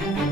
I'm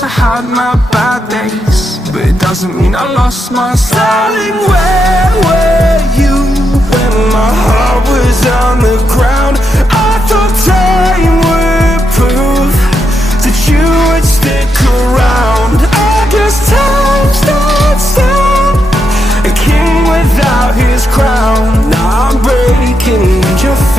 yes, I had my bad days But it doesn't mean I lost my styling Where were you when my heart was on the ground?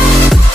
Thank